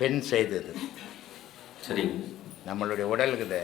பெண் செய்தது. சரிங்க நம்மளுடைய உடலுக்குத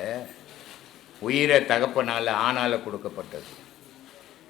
உயிரை தகப்பனால் ஆணால் கொடுக்கப்பட்டது.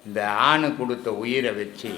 இந்த ஆணு கொடுத்த உயிரை வச்சு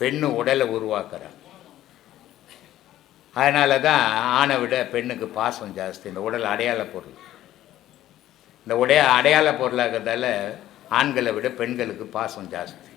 பெண்ணு உடலை உருவாக்குறான் அதனால தான் ஆணை விட பெண்ணுக்கு பாசம் ஜாஸ்தி. இந்த உடல் அடையாள பொருள். இந்த உடைய அடையாள பொருளாகிறதால ஆண்களை விட பெண்களுக்கு பாசம் ஜாஸ்தி.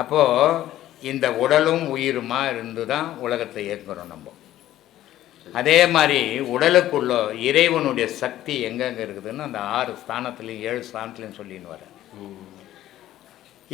அப்போது இந்த உடலும் உயிருமா இருந்து தான் உலகத்தை இயக்குறோம் நம்ம. அதே மாதிரி உடலுக்குள்ள இறைவனுடைய சக்தி எங்கெங்க இருக்குதுன்னு அந்த ஆறு ஸ்தானத்துலையும் ஏழு ஸ்தானத்துலையும் சொல்லின்னு வரேன்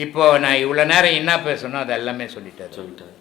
இப்போ நான் இவ்வளோ நேரம் என்ன பேசணும் அது எல்லாமே சொல்லிட்டேன். சொல்லிட்டேன்.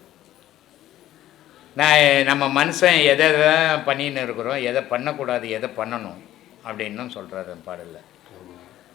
நான் நம்ம மனுஷன் எதை எதை பண்ணின்னு இருக்கிறோம் எதை பண்ணக்கூடாது எதை பண்ணணும் அப்படின்னும் சொல்கிறார் பாடலில்.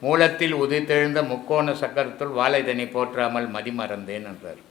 மூலத்தில் உதித்தெழுந்த முக்கோண சக்கரத்துள் வாழைதனி போற்றாமல் மதிமறந்தேன்ன்றார்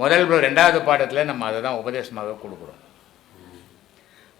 முதல் ரெண்டாவது பாடத்தில் நம்ம அதை தான் உபதேசமாக கொடுக்குறோம்.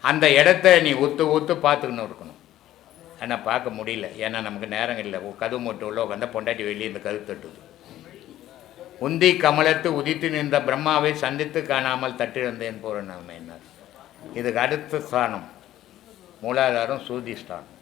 அந்த இடத்த நீ ஊத்து ஊத்து பார்த்துக்கணும் இருக்கணும். ஆனால் பார்க்க முடியல. ஏன்னா நமக்கு நேரம் இல்லை. கதவு மட்டும் உள்ள உட்காந்து பொண்டாட்டி வெளியே இந்த கது தட்டுது. உந்தி கமலத்து உதித்து நின்ற பிரம்மாவை சந்தித்து காணாமல் தட்டிழந்தேன் போகிற நம்ம என்ன? இதுக்கு அடுத்த ஸ்தானம். மூலாதாரம் சூதி ஸ்தானம்.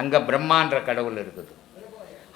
அங்கே பிரம்மான்ற கடவுள் இருக்குது.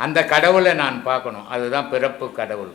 அந்த கடவுளை நான் பார்க்கணும். அதுதான் பிறப்பு கடவுள்.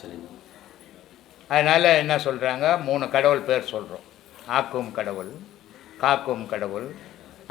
சரிங்க. அதனால் என்ன சொல்கிறாங்க மூணு கடவுள் பேர் சொல்கிறோம் ஆக்கும் கடவுள் காக்கும் கடவுள்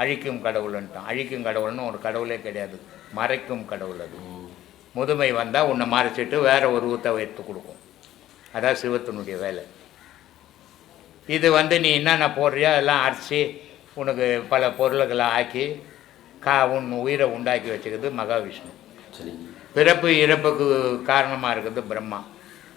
அழிக்கும் கடவுள்ன்ட்டான் அழிக்கும் கடவுள்னு ஒரு கடவுளே கிடையாது. மறைக்கும் கடவுள் அது. முதுமை வந்தால் உன்னை மறைச்சிட்டு வேற ஒரு ஊத்தை எடுத்து கொடுக்கும். அதான் சிவத்தினுடைய வேலை. இது வந்து நீ என்னென்ன போடுறியோ அதெல்லாம் அரைச்சி உனக்கு பல பொருள்களை ஆக்கி கா உன் உயிரை உண்டாக்கி வச்சுக்கிறது மகாவிஷ்ணு. பிறப்பு இறப்புக்கு காரணமாக இருக்குது பிரம்மா.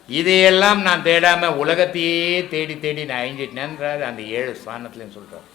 இதையெல்லாம் நான் தேடாமல் உலகத்தையே தேடி தேடி நான் அழிஞ்சிட்டேன்றார் அந்த ஏழு ஸ்தானத்துலையும் சொல்கிறார்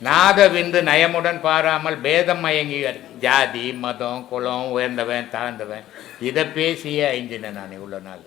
நாக விந்து நயமுடன் பாராமல் பேதம் மயங்கி ஜாதி மதம் குலம் உயர்ந்தவன் தாழ்ந்தவன் இதை பேசியே அழிஞ்சினேன் நான் இவ்வளோ நாள்.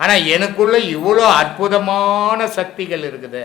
ஆனால் எனக்குள்ளே இவ்வளோ அற்புதமான சக்திகள் இருக்குது.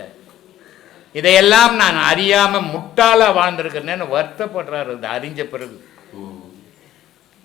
இதையெல்லாம் நான் அறியாமல் முட்டாளாக வாழ்ந்திருக்கிறேன்னு வருத்தப்படுறாரு. அறிஞ்ச பிறகு.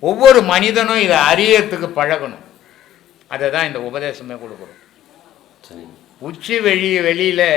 ஒவ்வொரு மனிதனும் இதை அறியறதுக்கு பழகணும். அதை தான் இந்த உபதேசமே கொடுக்குறோம் உச்சி வெளி வெளியில்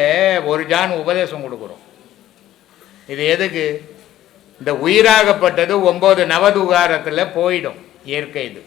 ஒரு ஜான் உபதேசம் கொடுக்குறோம் இது எதுக்கு? இந்த உயிராகப்பட்டது ஒம்பது நவதுகாரத்தில் போயிடும் இயற்கை இது.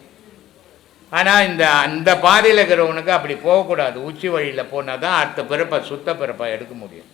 ஆனால் இந்த அந்த பாதையில் இருக்கிறவனுக்கு அப்படி போகக்கூடாது. உச்சி வழியில் போனால் தான் அடுத்த பிறப்பை சுத்த பிறப்பை எடுக்க முடியும்.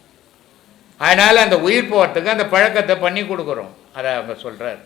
அதனால் அந்த உயிர் போகிறதுக்கு அந்த பழக்கத்தை பண்ணி கொடுக்குறோம். அதை அவங்க சொல்கிறார்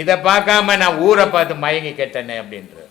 இதை பார்க்காம நான் ஊரை பார்த்து மயங்கி கெட்டனே அப்படின்றார்.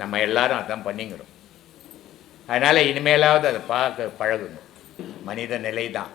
நம்ம எல்லாரும் அதான் பண்ணிக்கிறோம். அதனால் இனிமேலாவது அதை பார்க்க பழகணும். மனித நிலை தான்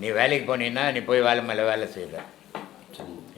நீ வேலைக்கு போனீன்னா நீ போய் வேலை மேலே வேலை செய்கிற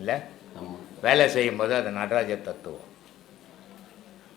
இல்லை? வேலை செய்யும்போது அது நடராஜ தத்துவம்.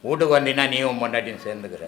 வீட்டுக்கு வந்தீங்கன்னா நீயும் பொண்டாட்டியும் சேர்ந்துக்கிற.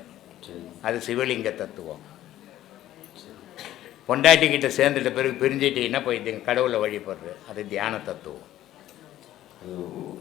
அது சிவலிங்க தத்துவம். பொண்டாட்டிக்கிட்ட சேர்ந்துட்ட பிறகு பிரிஞ்சிட்டீங்கன்னா போய் கடவுளை வழிபடுற. அது தியான தத்துவம்.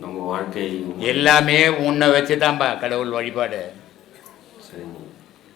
நம்ம வாழ்க்கை எல்லாமே உன்னை வச்சு தான்பா கடவுள் வழிபாடு.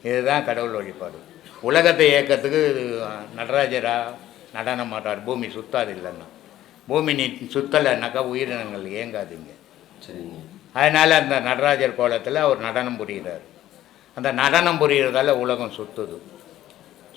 இதுதான் கடவுள் வழிபாடு. உலகத்தை இயக்கத்துக்கு நடராஜரா நடனம் மாட்டார் பூமி சுத்தாது இல்லைன்னா. பூமி நீ சுத்தலைன்னாக்கா உயிரினங்கள் இயங்காதீங்க. சரிங்க. அதனால் அந்த நடராஜர் கோலத்தில் அவர் நடனம் புரிகிறார் அந்த நடனம் புரிகிறதால உலகம் சுத்துது.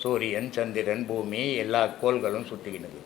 சூரியன் சந்திரன் பூமி எல்லா கோள்களும் சுற்றிக்கினுது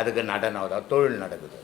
அதுக்கு நடனம் தான் தொழில் நடக்குது.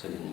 சரிங்க.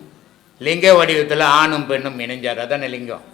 லிங்க வடிவத்தில் ஆணும் பெண்ணும் இணைஞ்சார். அதானே லிங்கம்?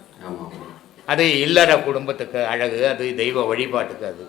அது இல்லற குடும்பத்துக்கு அழகு அது தெய்வ வழிபாட்டுக்கு அது.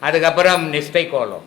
அதுக்கப்புறம் நிஷ்டை கோலம்.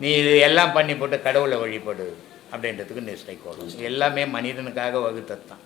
நீ இது எல்லாம் பண்ணி போட்டு கடவுளை வழிபடு அப்படின்றதுக்கு நிஷ்டை கோலம். எல்லாமே மனிதனுக்காக வகுத்தது தான்.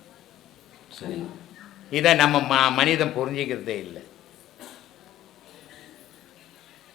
இதை நம்ம ம மனிதன் புரிஞ்சிக்கிறதே இல்லை.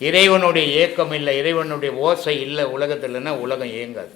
இறைவனுடைய இயக்கம் இல்லை இறைவனுடைய ஓசை இல்லை உலகத்தில்னா உலகம் இயங்காது.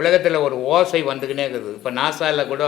உலகத்தில் ஒரு ஓசை வந்துக்கினே இருக்குது. இப்போ நாசாவில் கூட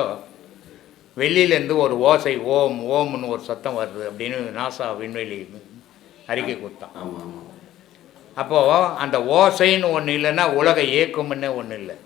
வெளியிலேருந்து ஒரு ஓசை ஓம் ஓம்னு ஒரு சத்தம் வருது அப்படின்னு நாசா விண்வெளி அறிக்கை கொடுத்தான். அப்போது அந்த ஓசைன்னு ஒன்று இல்லைன்னா உலக இயக்கம்னே ஒன்று இல்லை.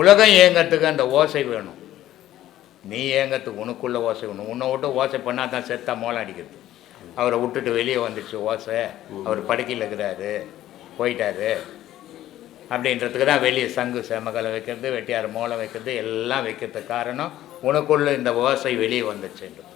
உலகம் இயங்கிறதுக்கு அந்த ஓசை வேணும். நீ ஏங்கறதுக்கு உனக்குள்ள ஓசை வேணும். உன்னை விட்டு ஓசை பண்ணால் தான் செத்தா மோளம் அடிக்கிறது. அவரை விட்டுட்டு வெளியே வந்துடுச்சு ஓசை. அவர் படுக்கையில் இருக்கிறாரு. போயிட்டாரு. அப்படின்றதுக்கு தான் வெளியே சங்கு செமகலை வைக்கிறது வெட்டியார் மோளம் வைக்கிறது எல்லாம் வைக்கிறதுக்கு காரணம் உனக்குள்ளே இந்த ஓசை வெளியே வந்துச்சுன்றது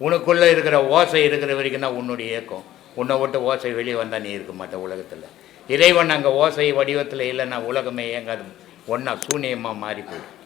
உனக்குள்ளே இருக்கிற ஓசை இருக்கிற வரைக்கும் தான் உன்னுடைய இயக்கம் உன்னை விட்டு ஓசை வெளியே வந்தால் நீ இருக்க மாட்ட உலகத்தில். இறைவன் அங்கே ஓசை வடிவத்தில் இல்லைன்னா உலகமே இயங்காது. ஒன்றா சூன்யமாக மாறி போயிடும்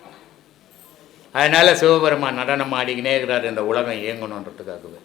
அதனால் சிவபெருமான் நடனம் ஆடிக்கினே இருக்கிறார். இந்த உலகம் இயங்கணுன்றதுக்காகவே.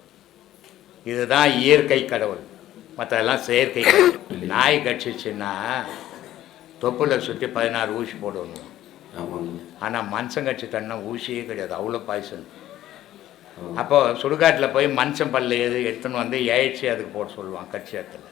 இதுதான் இயற்கை கடவுள். மற்றெல்லாம் செயற்கை கடவுள். நாய் கட்சிச்சுன்னா தொப்புல சுற்றி பதினாறு ஊசி போடணும் ஆமாங்க. ஆனால் மனுஷன் கடிச்சிட்டன்னா ஊசியே கிடையாது. அவ்வளோ பாய்சன். ஆ. அப்போ சுடுகாட்டில் போய் மனுஷன் பல்ல எது எடுத்துன்னு வந்து ஏழ்ச்சி அதுக்கு போட சொல்லுவான் கட்சி இடத்துல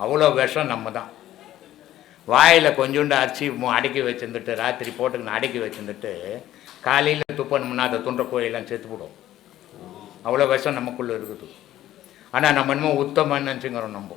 அவ்வளோ விஷம் நம்ம தான் வாயில் கொஞ்சோண்டு அரிசி அடக்கி வச்சுருந்துட்டு ராத்திரி போட்டுக்கின்னு அடக்கி வச்சுருந்துட்டு காலையில் துப்பணும்னா அதை துண்ட கோயிலாம் செத்து போடும். அவ்வளோ விஷம் நமக்குள்ளே இருக்குது. ஆனால் நம்ம இன்னமும் உத்தமன்னு நினச்சிங்கிறோம் நம்ம.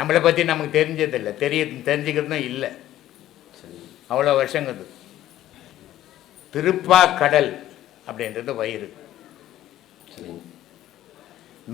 நம்மளை பற்றி நமக்கு தெரிஞ்சதில்லை. தெரிய தெரிஞ்சுக்கிறதும் இல்லை. சரி அவ்வளோ வருஷங்கிறது. திருப்பாக்கடல் அப்படின்றது வயிறு.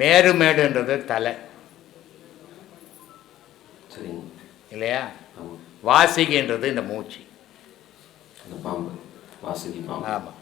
மேரு மேடுன்றது தலை. இல்லையா? வாசிகின்றது இந்த மூச்சு. ஆமாம்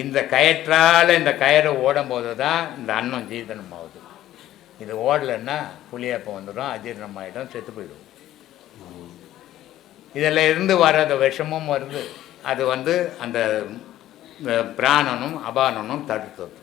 இந்த கயற்றால் இந்த கயிறை ஓடும் போது தான் இந்த அன்னம் ஜீதனம் ஆகுது இது ஓடலைன்னா புளியப்பம் வந்துடும் அஜீரணம் ஆகிடும் செத்து போயிடும். இதில் இருந்து வர்ற விஷமும் வருது. அது வந்து அந்த பிராணனும் அபானனும் தடுத்தது.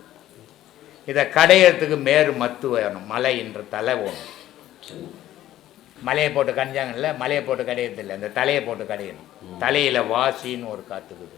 இதை கடையிறதுக்கு மேறு மத்து வேணும் மலைன்ற தலை வேணும். மலையை போட்டு கஞ்சாங்கல்ல மலையை போட்டு கடையிறதில்ல இந்த தலையை போட்டு கடையணும். தலையில் வாசின்னு ஒரு காத்துக்குது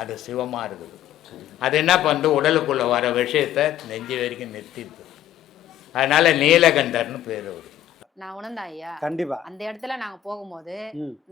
அது சிவமாக இருக்குது. அது என்ன பண்ணுது? உடலுக்குள்ளே வர விஷயத்தை நெஞ்சு வரைக்கும் நிறுத்திடுது. அதனால நீலகண்டர்னு பேர் வருது நான் உணர்ந்தேன் ஐயா. கண்டிப்பா. அந்த இடத்துல நாங்க போகும்போது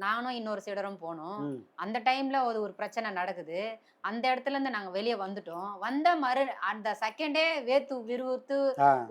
நானும் இன்னொரு சீடரும் போனோம். அந்த டைம்ல ஒரு ஒரு பிரச்சனை நடக்குது. அந்த இடத்துல இருந்து நாங்க வெளியே வந்துட்டோம். வந்த மறு அந்த செகண்டே வேத்து விறுவிறுத்து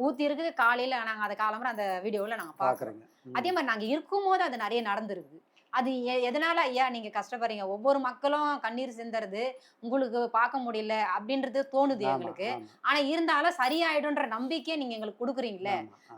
ஊத்தி இருக்குது. காலையில நாங்க அதை காலம்பரம் அந்த வீடியோல நாங்க பாக்குறோம். அதே மாதிரி நாங்க இருக்கும்போது அது நிறைய நடந்திருக்கு அது எதனால ஐயா நீங்க கஷ்டப்படுறீங்க? ஒவ்வொரு மக்களும் கண்ணீர் சிந்தறது உங்களுக்கு பார்க்க முடியல அப்படின்றது தோணுது எங்களுக்கு. ஆனா இருந்தாலும் சரியாயிடும்ன்ற நம்பிக்கையை நீங்க எங்களுக்கு கொடுக்குறீங்களே.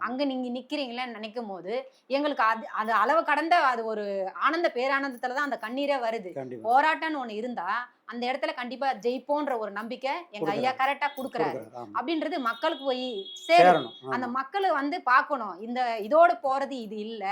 அங்க நீங்க நிக்கிறீங்களேன்னு நினைக்கும் போது எங்களுக்கு அது அது அளவு கடந்த அது ஒரு ஆனந்த பேரானந்தத்துல தான் அந்த கண்ணீரே வருது. போராட்டம்னு ஒண்ணு இருந்தா அந்த இடத்துல கண்டிப்பா ஜெயிப்போன்ற ஒரு நம்பிக்கை எங்க ஐயா கரெக்டா கொடுக்குறாரு. அப்படின்றது மக்களுக்கு போய் சேரணும். அந்த மக்கள் வந்து பார்க்கணும். இந்த இதோட போறது இது இல்ல.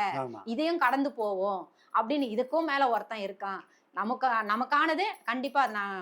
இதையும் கடந்து போவோம். அப்படின்னு இதுக்கும் மேல ஒருத்தன் இருக்கான். நமக்கு நமக்கானது கண்டிப்பா நான்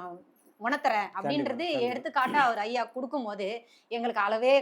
உணர்த்துறேன். அப்படின்றது. எடுத்துக்காட்டா அவர் ஐயா கொடுக்கும்போது எங்களுக்கு அளவே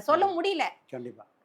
சொல்ல முடியல.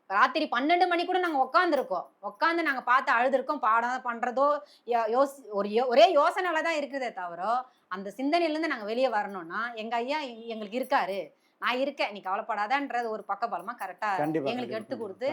ராத்திரி பன்னெண்டு மணி கூட நாங்க உட்காந்துருக்கோம் உட்காந்து நாங்க பார்த்து அழுதுருக்கோம். பாடம் பண்றதோ யோ- யோசி ஒரு ஒரே யோசனையில தான் இருக்குதே தவிர அந்த சிந்தனையில இருந்து நாங்க வெளியே வரணும்னா எங்க ஐயா எங்க- எங்களுக்கு இருக்காரு. நான் இருக்கேன். நீ கவலைப்படாதன்றது ஒரு பக்கபலமா கரெக்டா கண்டிப்பா எங்களுக்கு எடுத்து கொடுத்து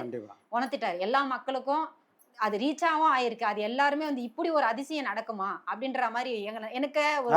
உணர்த்திட்டாரு. எல்லா மக்களுக்கும் அது ரீச்சாவும் ஆயிருக்கு. அது எல்லாருமே வந்து இப்படி ஒரு அதிசயம் நடக்குமா? அப்படின்ற மாதிரி எனக்கு ஒரு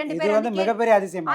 ரெண்டு பேர் அதிசயம்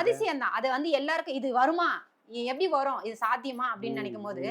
அதிசயம் தான் அது வந்து எல்லாருக்கும் இது வருமா? எப்படி வரும்? இது சாத்தியமா? அப்படின்னு நினைக்கும் போது.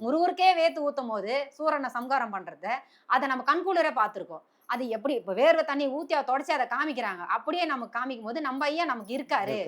முருகருக்கே வேத்து ஊத்தும் போது சூரனை சம்காரம் பண்றத அதை நம்ம கண்குளிர பார்த்திருக்கோம். அது எப்படி இப்ப வேர்வை தண்ணி ஊத்தி அதை தொடச்சி அதை காமிக்கிறாங்க. அப்படியே நமக்கு காமிக்கும் போது நம்ம ஐயா நமக்கு இருக்காரு.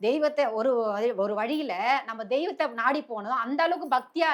தெய்வத்தை ஒரு ஒரு வழியில நம்ம தெய்வத்தை நாடி போனோம். அந்த அளவுக்கு பக்தியா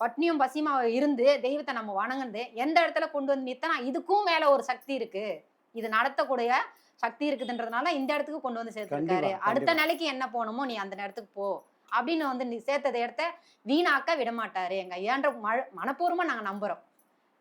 பட்னியும் பசியுமா இருந்து தெய்வத்தை நம்ம வணங்குறது எந்த இடத்துல கொண்டு வந்து நிறுத்தினா இதுக்கும் மேல ஒரு சக்தி இருக்கு. இது நடத்தக்கூடிய சக்தி இருக்குதுன்றதுனால இந்த இடத்துக்கு கொண்டு வந்து சேர்த்திருக்காரு. அடுத்த. நிலைக்கு என்ன போகணுமோ நீ அந்த இடத்துக்கு போ. அப்படின்னு வந்து நீ சேர்த்தத இடத்த வீணாக்க விட மாட்டாரு எங்க ஐயான்ற மழ மனப்பூர்வமா நாங்க நம்புறோம்.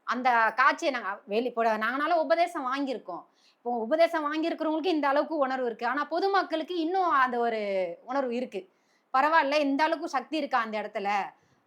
அந்த காட்சியை நாங்க வெளி இப்போ நாங்களால உபதேசம் வாங்கியிருக்கோம். இப்போ உபதேசம் வாங்கியிருக்கிறவங்களுக்கு இந்த அளவுக்கு உணர்வு இருக்கு. ஆனா பொதுமக்களுக்கு இன்னும் அந்த ஒரு உணர்வு இருக்கு. பரவாயில்ல இந்த அளவுக்கு சக்தி இருக்கா அந்த இடத்துல?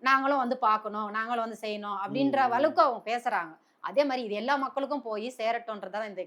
நாங்களும் வந்து பார்க்கணும் நாங்களும் வந்து செய்யணும் அப்படின்ற. அளவுக்கு அவங்க பேசுறாங்க. அதே மாதிரி இது எல்லா மக்களுக்கும் போய் சேரட்டும்ன்றதான் இந்த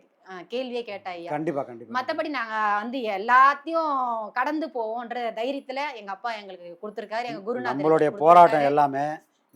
கேள்வியே கேட்ட ஐயா. கண்டிப்பா கண்டிப்பா. மத்தபடி நாங்க வந்து எல்லாத்தையும் கடந்து போவோன்ற தைரியத்துல எங்க அப்பா எங்களுக்கு கொடுத்திருக்காரு. எங்க குருநாதர் நம்மளுடைய போராட்டம். எல்லாமே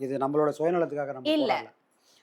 இது நம்மளோட சுயநலத்துக்காக நம்ம இல்ல.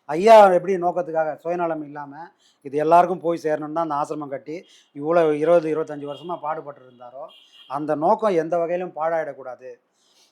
ஐயா எப்படி நோக்கத்துக்காக சுயநலம் இல்லாமல் இது எல்லாருக்கும் போய் சேரணும்னு தான் அந்த ஆசிரமம் கட்டி இவ்வளோ இருபது இருபத்தஞ்சி வருஷமாக பாடுபட்டு இருந்தாரோ அந்த நோக்கம் எந்த வகையிலும் பாழாயிடக்கூடாது.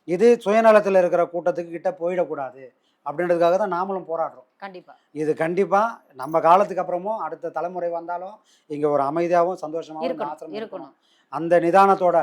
இது சுயநலத்தில் இருக்கிற கூட்டத்துக்கு கிட்ட போயிடக்கூடாது. அப்படின்றதுக்காக தான் நாமளும் போராடுறோம். கண்டிப்பா. இது கண்டிப்பாக நம்ம காலத்துக்கு அப்புறமும் அடுத்த தலைமுறை வந்தாலும் இங்கே ஒரு அமைதியாகவும் சந்தோஷமாகவும் ஆசிரமம் இருக்கணும். அந்த நிதானத்தோட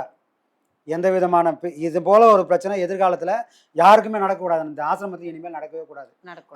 எந்த விதமான இது போல ஒரு பிரச்சனை எதிர்காலத்தில் யாருக்குமே நடக்கக்கூடாது. இந்த ஆசிரமத்துக்கு இனிமேல் நடக்கவே கூடாது.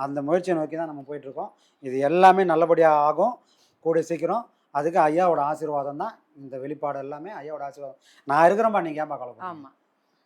அந்த முயற்சியை நோக்கி தான் நம்ம போயிட்டு இருக்கோம் இது எல்லாமே நல்லபடியாக ஆகும். கூடிய சீக்கிரம். அதுக்கு ஐயாவோட ஆசீர்வாதம் தான் இந்த வெளிப்பாடு எல்லாமே ஐயாவோட ஆசீர்வாதம். நான் இருக்கிறேன்பா நீங்கள் ஏன்பா கவலை ஆமா.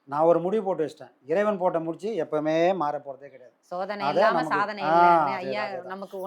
நான் ஒரு முடிவு போட்டு வச்சிட்டேன். இறைவன் போட்ட முடிச்சு எப்பவுமே மாற போகிறதே கிடையாது.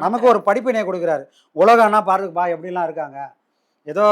நமக்கு-. ஒரு படிப்பினை கொடுக்குறாரு. உலகம்னா பா எப்படிலாம் இருக்காங்க? ஏதோ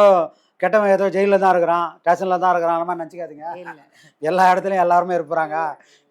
கெட்டவன் ஏதோ ஜெயிலில் தான் இருக்கிறான் ஸ்டேஷனில் தான் இருக்கிறான் அந்த மாதிரி நினச்சிக்காதீங்க. இல்ல. எல்லா இடத்துலையும் எல்லாருமே இருப்பாங்க.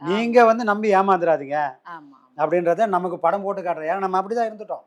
நீங்கள் வந்து நம்பி ஏமாந்துடாதீங்க ஆமா அப்படின்றத நமக்கு படம் போட்டு காட்டுறேன் ஏன்னா நம்ம அப்படி தான் இருந்துட்டோம்.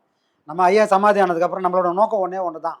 நம்ம ஐயா சமாதி ஆனதுக்கப்புறம் நம்மளோட நோக்கம் ஒன்றே ஒன்று தான்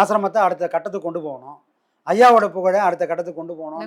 ஆசிரமத்தை அடுத்த கட்டத்துக்கு கொண்டு போகணும். ஐயாவோட புகழை அடுத்த கட்டத்துக்கு கொண்டு போகணும்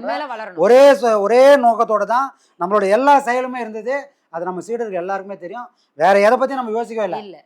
ஒரே ஒரே நோக்கத்தோட தான் நம்மளோட எல்லா செயலுமே இருந்தது. அது நம்ம சீடருக்கு எல்லாருக்குமே தெரியும். வேற எதை பற்றி நம்ம யோசிக்கவே இல்லை. இல்ல.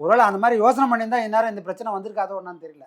ஒருவேளை அந்த மாதிரி யோசனை பண்ணியிருந்தா இந்நேரம் இந்த பிரச்சனை வந்திருக்காதோ ஒன்றான்னு தெரியல.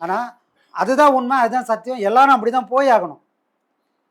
ஆனால் அதுதான் உண்மை அதுதான் சத்தியம். எல்லாரும் அப்படி தான் போய் ஆகணும்.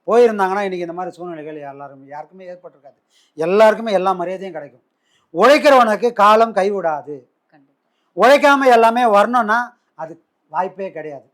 போயிருந்தாங்கன்னா இன்றைக்கி இந்த மாதிரி சூழ்நிலைகள் எல்லாரும் யாருக்குமே ஏற்பட்டிருக்காது. எல்லாருக்குமே எல்லா மரியாதையும் கிடைக்கும். உழைக்கிறவனுக்கு காலம் கைவிடாது. கண்டிப்பா. உழைக்காம எல்லாமே வரணும்னா அது வாய்ப்பே கிடையாது.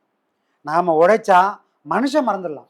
நாம் உழைச்சா மனுஷன் மறந்துடலாம்.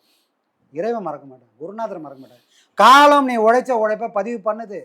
இறைவன் மறக்க மாட்டான். குருநாதர் மறக்க மாட்டார். காலம் நீ உழைச்ச உழைப்பை பதிவு பண்ணுது.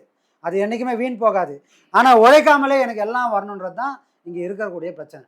அது என்றைக்குமே வீண் போகாது. ஆனால் உழைக்காமலே எனக்கு எல்லாம் வரணுன்றது தான் இங்கே இருக்கக்கூடிய பிரச்சனை.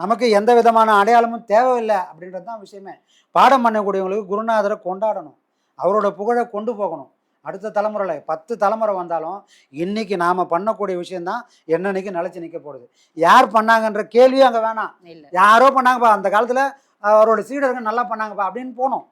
நமக்கு எந்த விதமான அடையாளமும் தேவையில்லை அப்படின்றது தான் விஷயமே. பாடம் பண்ணக்கூடியவங்களுக்கு குருநாதரை கொண்டாடணும். அவரோட புகழை கொண்டு போகணும். அடுத்த தலைமுறையில் பத்து தலைமுறை வந்தாலும் இன்னைக்கு நாம் பண்ணக்கூடிய விஷயந்தான் என்னன்னைக்கு நிலச்சி நிற்க போடுது யார் பண்ணாங்கன்ற கேள்வியும் அங்கே வேணாம். இல்ல. யாரோ பண்ணாங்கப்பா அந்த காலத்தில் அவரோட சீடர்கள் நல்லா பண்ணாங்கப்பா அப்படின்னு போனோம்.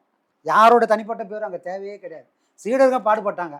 யாரோட தனிப்பட்ட பேரும் அங்கே தேவையே கிடையாது. சீடர்கள் பாடுபட்டாங்க.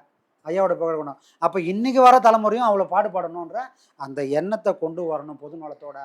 ஐயாவோட புகழ் கொண்டோம் அப்போ இன்னைக்கு வர தலைமுறையும் அவ்வளோ பாடுபடணுன்ற அந்த எண்ணத்தை கொண்டு வரணும் பொது நலத்தோட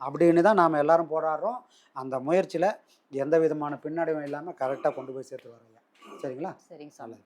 அப்படின்னு தான் நாம் எல்லாரும் போராடுறோம். அந்த முயற்சியில் எந்த விதமான பின்னடைவும் இல்லாமல் கரெக்டாக கொண்டு போய் சேர்த்து வரோம் சரிங்களா? சரிங்க சாமி.